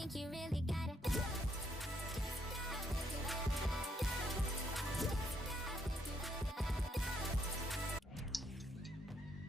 think you really gotta.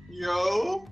Yo.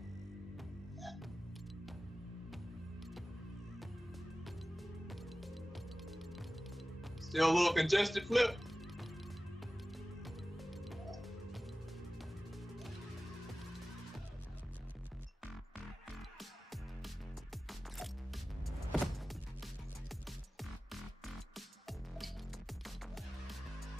Still a little congested flip.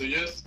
A yes.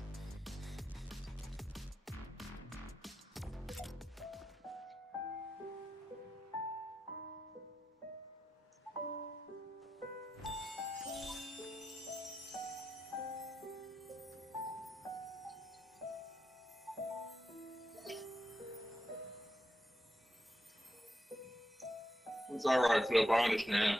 It's all right, Flip. I understand.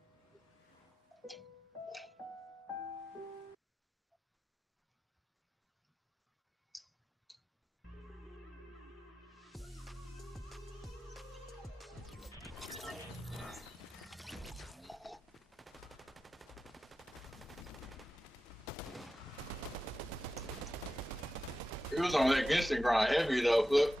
He was on that Genshin grind heavy though, Flip.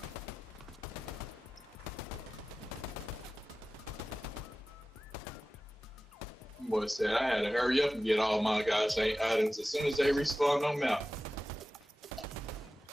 Boy said I had to hurry up and get all my guys items as soon as they respawn on map.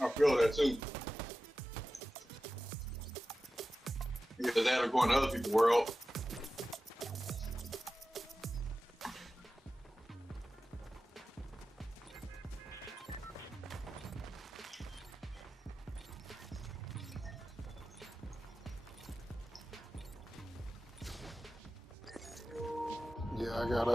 I feel that too. Either that or going to other people's world.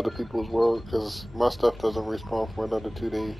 Other people's world because my stuff doesn't respawn for another two days.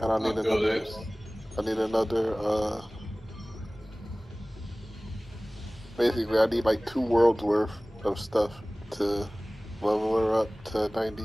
And I need I feel another. I need another, uh, basically I need like two worlds worth of stuff to level her up to 90.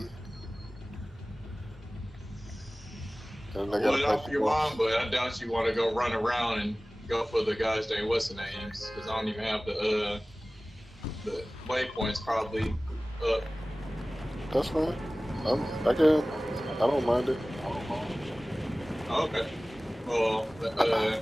And I gotta it off your mom, but I doubt you want to go run around and go for the guys named what's the names because I don't even have the uh the waypoints probably up. That's fine. I'm, I can, I don't mind it. Oh, okay. Well, uh,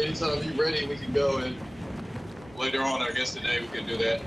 anytime you're ready, we can go and later on, I guess today we can do that.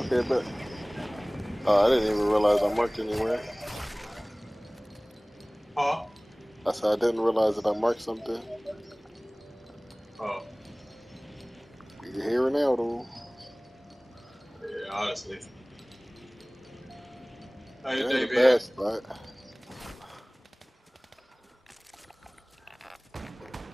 Okay, but uh, I didn't even realize I marked anywhere. Huh? I said I didn't realize that I marked something. Oh, You're here now, though. yeah, honestly. It ain't a David. bad spot.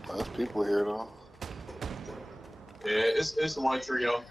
There's people here though. Yeah, it's it's the white trio.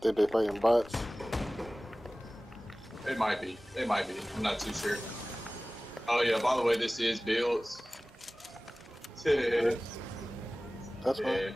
Think they fighting bots? It might be. It might be. I'm not too sure. Oh yeah. By the way, this is builds. That's fine.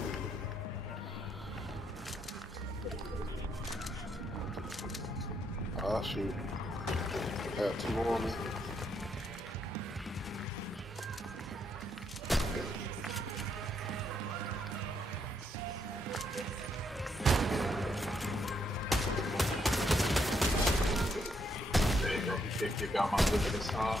You kick, kick out my foot this time.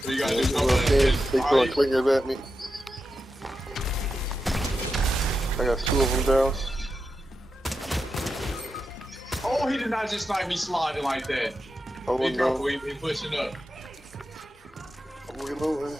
So you gotta do They throwing clingers at me. I got two of them down. Oh, he did not just snipe me sliding like that. Oh Be careful, no. he, he pushing up. I'm reloading.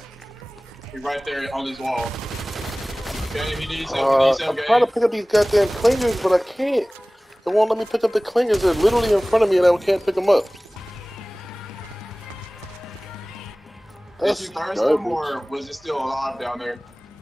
He right there on this wall. Game, he needs help. he Uh, needs help, I'm game. trying to pick up these goddamn clingers, but I can't. It won't let me pick up the clingers. They're literally in front of me and I can't pick them up. That's you thirst garbage. or was it still alive down there?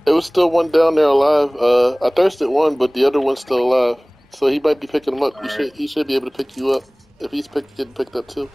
It was still one down there alive. Uh, I thirsted one, but the other one's still alive. So he might be picking him up. All he right. should he should be able to pick you up if he's pick, getting picked up too.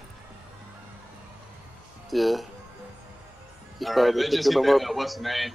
Yeah. He's All right, probably just picking him that. up. Uh, what's the name?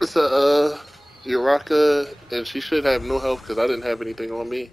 It's a uh, Uraka, and she should have no health because I didn't have anything on me.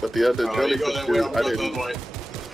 But the other Oh, jellyfish that way. dude, I'm I didn't.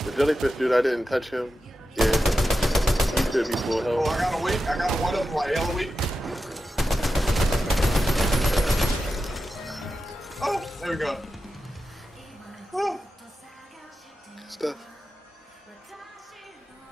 The jellyfish dude, I didn't touch him. Yeah, he should be full health. Oh. I got a week. I got one of them like hella weak. Oh, there we go. Oh. Stuff.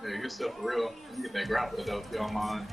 Yeah, good stuff for real. Let me get that grapple though, if don't mind.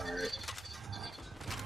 Alright.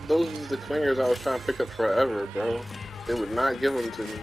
Those are the clingers I was trying to pick up forever, bro. They would not give them to me.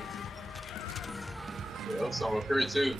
Yeah, that's some up here too.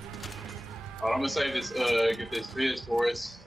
Alright, I'm gonna save this, uh, get this fizz for us.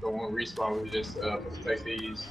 Don't want to respawn, we just, uh, take these.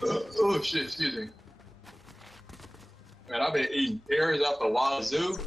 Oh shit, excuse me. Man, I've been eating berries out the wazoo.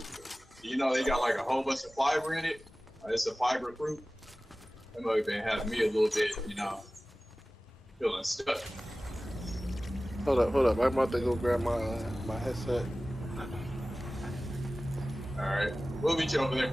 You know, they got like a whole bunch of fiber in it. Uh, it's a fiber fruit. That might have been having me a little bit, you know, feeling stuck. Hold up, hold up. I'm about to go grab my my headset. Alright, we'll meet you over there.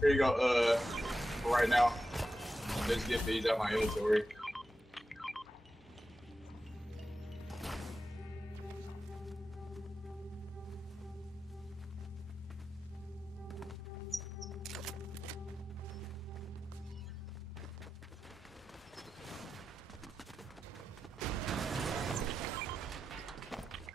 Here you go, uh, right now. Let's get these out my inventory.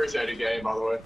Appreciate it, game, by the way.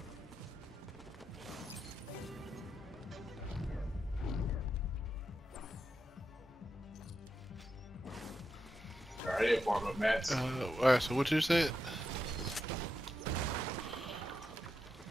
Alright, I did farm up mats. Uh, alright, so what you said?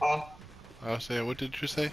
Huh? I was saying, what did you say?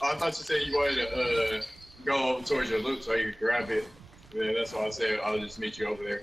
I thought you said you wanted to uh, go over towards your loot so you could grab it. Yeah, that's why I said I'll just meet you over there.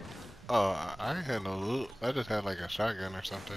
Oh, I, had no loot. I just had like a shotgun or something.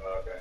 Oh, okay.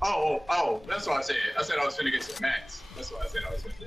Oh, oh, oh, that's what I said. I said I was finna get some mats. That's what I said I was finna do.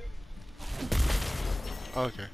Okay.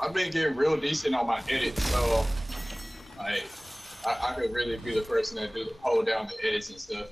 I've been getting real decent on my edits, so like I, I could really be the person that do the hold down the edits and stuff.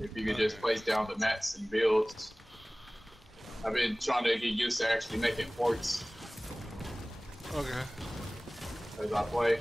If you could just place down the mats and builds. I've been trying to get used to actually making ports Okay. as I play.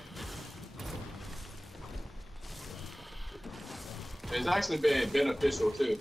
It's actually been beneficial too,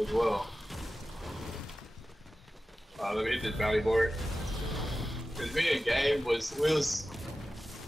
as well. Uh, let me hit this bounty board. Cause me and Gabe was we was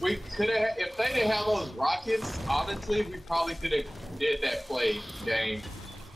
we could have if they didn't have those rockets. Honestly, we probably could have did that play game.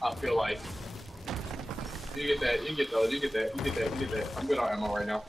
I feel like you get that, you get those, you get that, you get that, you get that. I'm good on ammo right now.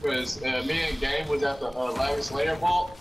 Because uh, me and Game was at the uh, Lavish Lair Vault,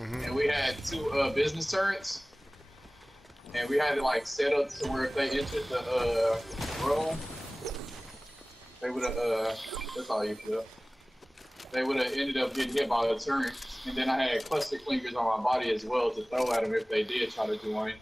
Mm-hmm. and we had two uh, business turrets, and we had it like set up to where if they entered the uh, room, they would have. Uh, that's all you feel. They would have ended up getting hit by the turret, and then I had cluster clingers on my body as well to throw at them if they did try to join,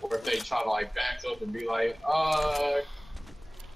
or if they try to like back up and be like, uh,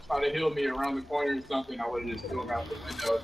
try to heal me around the corner or something. I would have just threw them out the window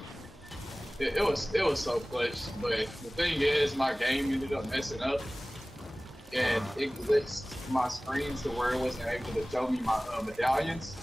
it, it was it was so clutch. But the thing is, my game ended up messing up, and it glitched my screen to where it wasn't able to show me my uh, medallions.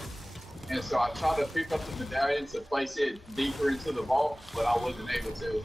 And so I tried to pick up the medallions to place it deeper into the vault, but I wasn't able to.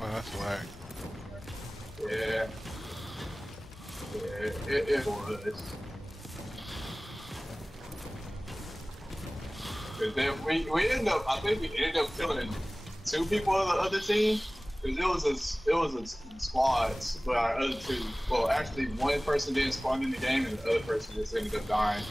Oh, that's whack. Yeah. Yeah, it, it was. Cause then we, we ended up, I think we ended up killing two people of the other team. Cause it was a it was a squads, but our other two, well, actually one person didn't spawn in the game and the other person just ended up dying.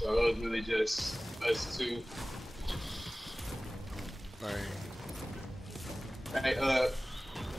So it was really just us two. Like, Hey, uh,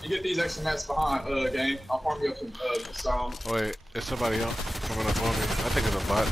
you get these extra mats behind uh game. I'll farm you up some uh stone. wait, it's somebody else coming up on me. I think it's a bot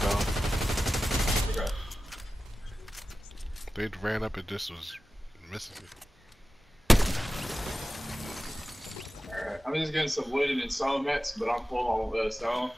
though. Okay. They ran up and just was missing me. Alright, I'm just getting some wood and stone mats, but I'm full on uh, stone.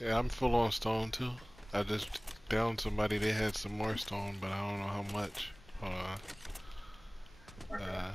Yeah, I'm full on stone too. I just downed somebody. They had some more stone, but I don't know how much. Hold on. Uh,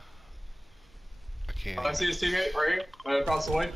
I can't. I see his teammate right here, right across the way.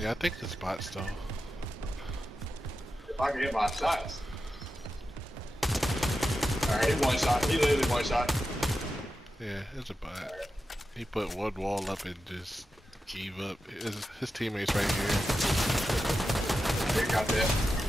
Yeah, I think it's bots though. If I can hit my shots. Alright, he one shot. He literally one shot. Yeah, it's a bot. He put one wall up and just gave up. His, his teammates right here. He got that.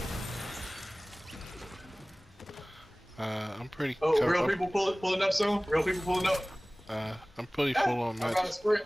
Uh, I'm pretty. Oh, co- real people pull, pulling up soon? Real people pulling up? Uh, I'm pretty Yeah, full on I got a sprint.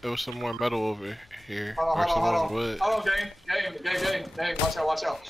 There was some more metal over here, Hold on, or hold some on, more hold on. wood. Hold on, game, game, game, game, game. Watch out, watch out.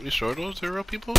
You sure those are real people?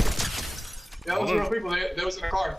Yeah, those Hold real people. They, they was in the car.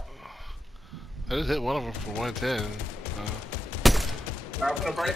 I just hit one of them for 110. Uh, Alright, I'm gonna break.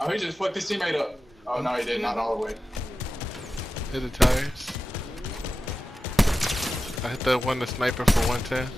Oh, he just fucked his teammate up. Oh, no, he did. Not all the way. hit the tires. I hit that one, the sniper for 110.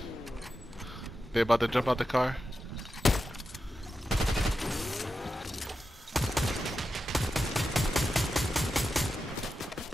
They about to jump out the car.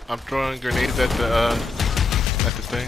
I'm throwing grenades at the uh at the thing.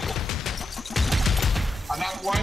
I knocked one.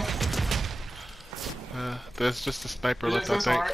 Uh, there's just a sniper left, I think.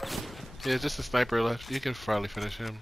Yeah, just a sniper left. You can probably finish him.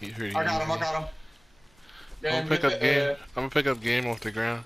He pretty I got him, I got him. I'm gonna pick up the, game. I'm gonna pick up game off the ground.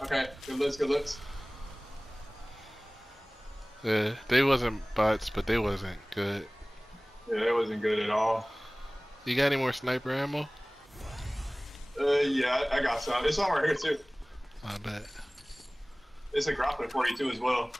Uh, okay, good looks, good looks. Yeah, they wasn't bots, but they wasn't good. Yeah, that wasn't good at all. You got any more sniper ammo? Uh, yeah, I, got some. It's some right here, too. I bet. It's a grappling 42 as well.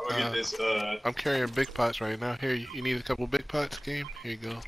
I'm gonna Uh, get this, uh, I'm carrying big pots right now. Here, you you need a couple big pots, game? Here you go.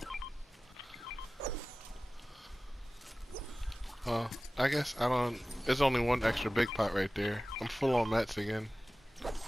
Uh, I guess I don't. There's only one extra big pot right there. I'm full on mats again.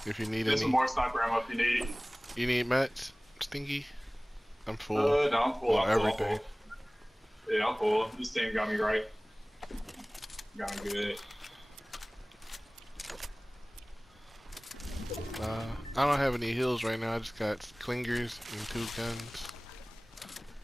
If you need there's any, more sniper ammo if you need. you need mats, Stinky. I'm full. Uh, no, I'm full. I'm full, I'm everything. full. Yeah, I'm full. This team got me right. Got me good. Uh, I don't have any heals right now. I just got clingers and two guns.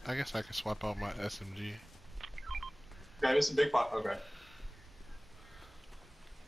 I guess I can swap out my SMG. Okay, this is a big pot. Okay.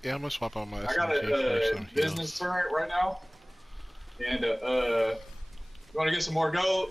Yeah, I'm gonna swap out my I got a uh, business turret right now. And, uh, uh, you want to get some more gold?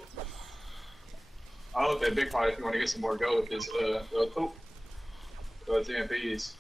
I hope that big pot if you want to get some more gold is, uh, uh, poop. Uh, TMPs.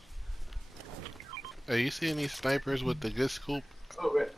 Hey, you see any snipers with the good scoop? Oh, wait.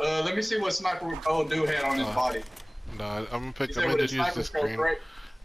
Uh, let me see what sniper old dude had on his Uh, body. No, I'm gonna pick. I'm gonna just use scope, green. correct?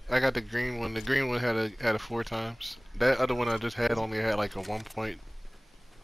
I got the green one. The green one had a had a four times. That other one I just had only had like a one point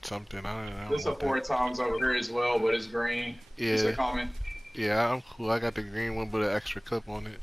something. I don't know. This a four that- times over here as well, but it's green. It's a Yeah, common. yeah, I'm cool. I got the green one with an extra clip on it.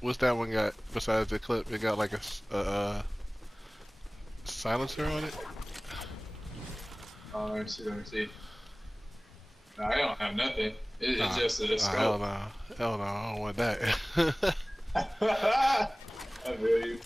What's that one got besides the clip? It got like a uh, silencer on it. Oh, let me see, let me see. No, I don't have nothing. It, it's just a Oh, hell scope. no, hell no, I don't want that. I feel you.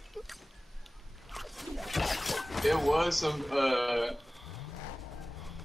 It was some, uh,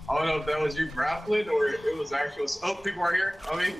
I don't know if that was you grappling or it was actual. Oh, people are here. I mean,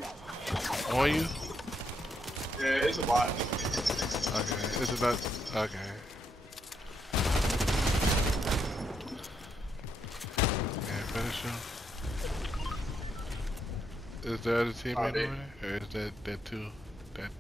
on you? yeah, it's a bot. Okay, it's about. Okay. Yeah, finish him. Is the other teammate Oh, over there? Or is that that two? That.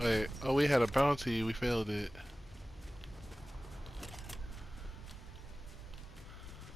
Wait. Oh, we had a bounty. We failed it.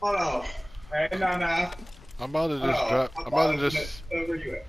Oh no. Hey, no, no. I'm about to just Oh, drop. I'm about to I'm just Where you at?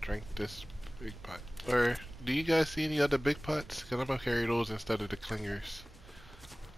drink this big pot. Or do you guys see any other big pots? Cause I'm gonna carry those instead of the clingers.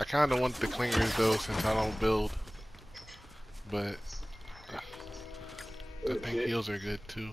I kind of want the clingers though since I don't build. But I Oh, think heals are good too.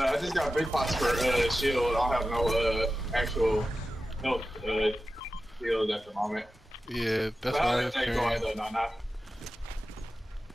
Uh, I just got big pots for uh, shield. I don't have no uh, actual health uh, shield at the moment. Yeah, that's why I was let that go ahead carrying. though, nah, nah.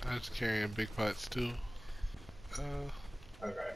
I was carrying big pots too. Uh, Okay.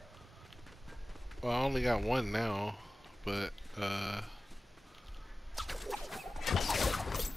well, I only got one now, but uh,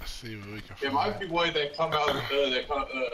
let's see what we can It find. might be one that come out uh, that come uh,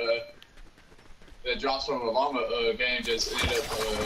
that drops from a llama uh, game just ended up uh,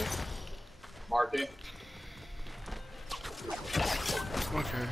marking. Okay.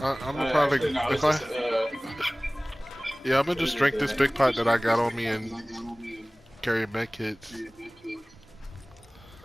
I, I'm gonna Uh, probably actually, no, if I just, uh, yeah I'm gonna just drink this big pot that I got on me and carry med kits.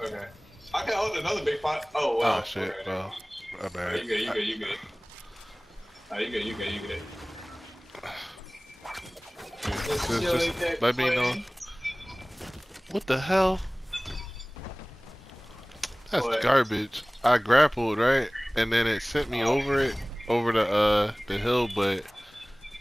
okay. I can hold another big pot. Oh wow. Oh shit, Okay. well, my Oh, bad. you good, you good, you good. Oh, you good, you good, you good. Just, just let me know. What the hell? That's What? garbage. I grappled right, and then it sent me over it, over the uh the hill, but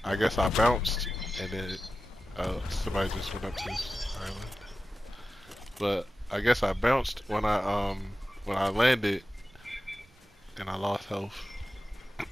I guess I bounced, and then uh somebody just went up to this island. But I guess I bounced when I um when I landed, and I lost health.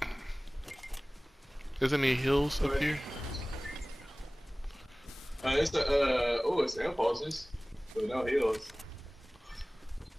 Isn't any hills up here? Uh, it's the uh oh, it's impulses, but no heals.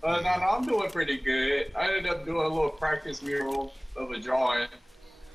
Uh, no, no, I'm doing pretty good. I ended up doing a little practice mural of a drawing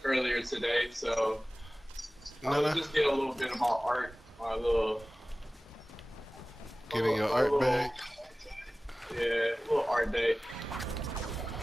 earlier today, so I No, was no. just getting a little bit of my art, my little Getting a your art little- back. Yeah, a little art day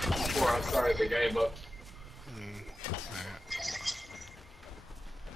before I started the game up.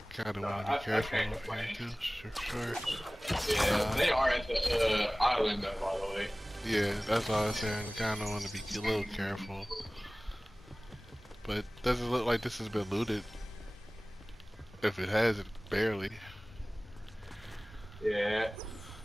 Kind of No, want I- I to be careful over here Sure, sure. Yeah, Uh, they are at the uh, island, though, by the way. Yeah, that's all I was saying. Kind of want to be a little careful. But doesn't look like this has been looted. If it hasn't, barely. Yeah.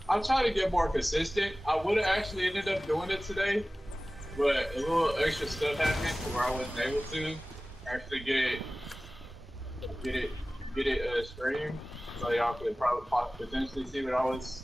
I'm trying to get more consistent. I would have actually ended up doing it today, but a little extra stuff happened where I wasn't able to actually get it, get it, get it uh, streamed, so y'all could probably pot- potentially see what I was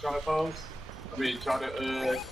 trying to post. I mean, trying to uh,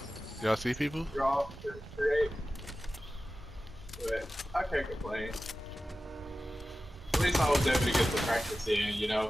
Y'all see people? draw, create. But I can't complain. At least I was able to get the practice in, you know.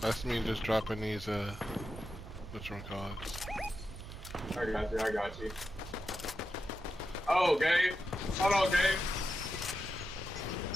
That's me just dropping these, uh, called? I got you, I got you. Oh, Gabe. Hold on, Gabe.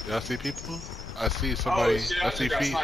Y'all see people? I see somebody. oh, shit, I I see feet.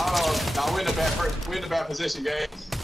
Uh, we're in the bad, we're in the bad position.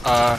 Uh,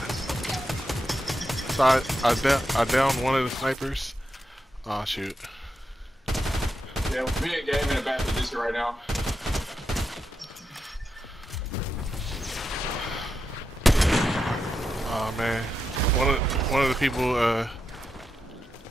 so I, I, down, I downed one of the snipers. Oh shoot. Yeah, me and Gabe in a bad position right now. Oh man. One of one of the people uh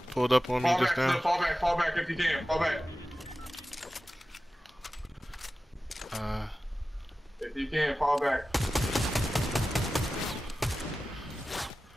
pulled up on me Fall just back, now. fall back, fall back if you can. Fall back. Uh, you can't fall back.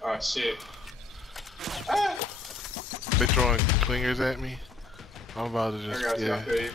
Oh, shit. Ah, they throwing clingers at me. I'm about to I just got you, yeah. you.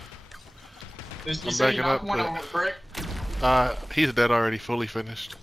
Did you I'm backing up, one but- on the brick? Uh, he's dead already, fully finished.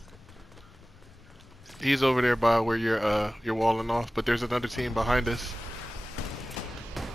He's over there by where you're uh you're walling off, but there's another team behind us.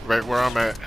Right where I'm at.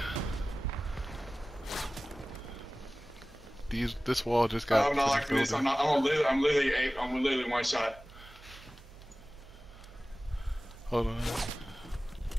These this wall just got I'm not like this. I'm not. I'm literally. I'm literally. eight- I'm literally one shot. Hold on.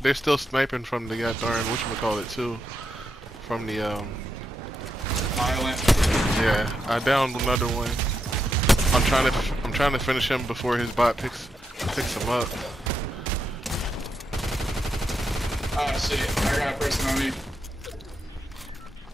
They're still sniping from the god darn it too. From the um Violent. yeah. I downed another one. I'm trying to I'm trying to finish him before his bot picks picks him up. Oh shit! I got a person on me.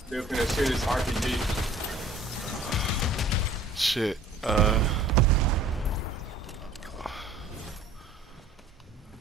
They're gonna shoot his RPG. Shit. Uh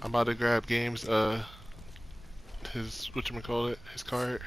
I'm about to grab games uh his what you call it? his card.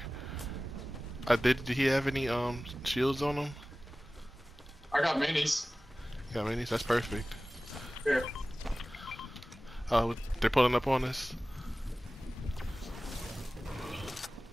I did did he have any um shields on him? I got minis. Got minis? That's perfect. Here. Uh they're pulling up on us.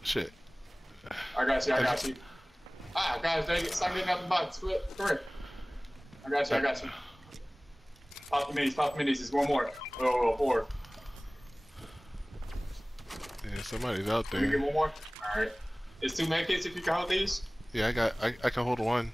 Shit. I got you, I got you. Ah, guys, they get stop getting out the box. Quit, come here. I got you, I got you. Pop the minis, pop the minis, there's one more. Oh, four. Yeah, somebody's out there. Can you get one more? Alright. There's two med kits if you can hold these. Yeah, I got. I, I can hold one.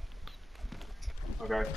Okay.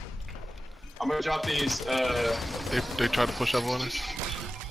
I'm gonna drop these, uh... They they try to push up on us.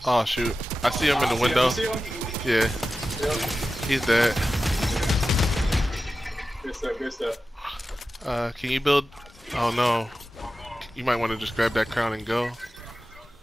Oh shoot! I see him in ah, the 'em, window. you see 'em? Yeah, Yep. he's dead. Good stuff, good stuff. Uh, can you build? Oh no. You might want to just grab that crown and go.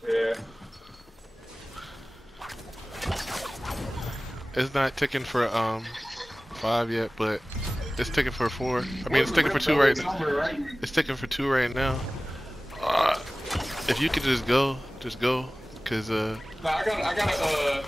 Yeah. It's not ticking for um five yet, but it's ticking for four. I mean, it's ticking for two right now. It's ticking for two right now. Uh, if you could just go, just go, cause uh, Nah, I gotta, I gotta, uh...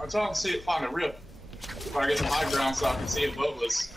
I'm trying to see it, find a rip. If I get some high ground so I can see above us.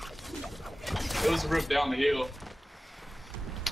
It was a rip down the hill.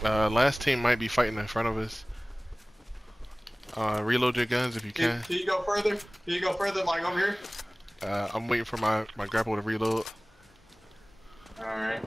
Uh, last team might be fighting in front of us. Uh, reload your guns if you Can, can. can you go further? Can you go further, like over here? Uh, I'm waiting for my my grapple to reload. Alright.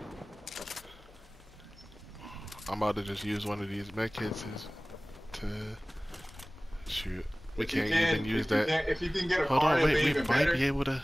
I'm about to just use one of these med kits to shoot. We If can't can- even use that. can- If you can get a Hold on, wait, be we might better. be able to.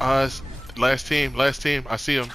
Uh, last team, last team. I see him.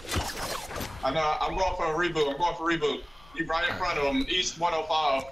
I know, I'm going for a reboot. I'm going for a reboot. You right in front of them, East 105.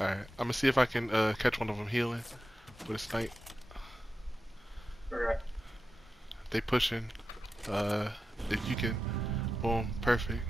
All right, I'm gonna see if I can uh, catch one of them healing with a snipe. Okay. They pushing. Uh, if you can, boom, perfect.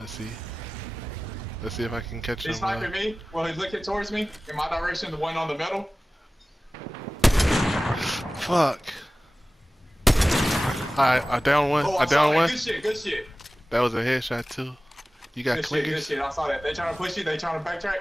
Let's see. Let's see if I can catch He's him. uh, sniping me. Well, he's looking towards me in my direction, the one on the metal. Fuck. I I down one. Oh, I down that. one. Good shit, good shit. That was a headshot too. You got Good shit, good shit. I saw that. They trying to push you. They trying to backtrack.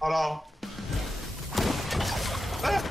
Hold on. Ah!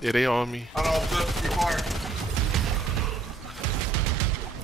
Yeah, they on me. Hold on, flip your car.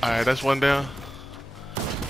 All right, that's one down.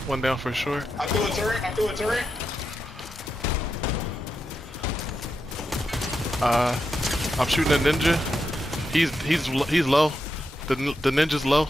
One down for sure. I threw a turret. I threw a turret. Uh, I'm shooting a ninja. He's he's he's low. The the ninja's low.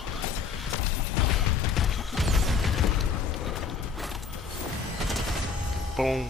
Boom.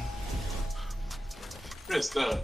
Good stuff.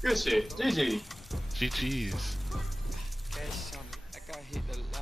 Good shit. GG. GG's.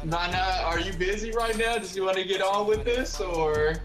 Nana, are you busy right now? Does you want to get on with this or?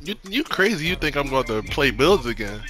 You you crazy? You think I'm going to play builds again?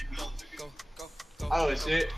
Oh shit.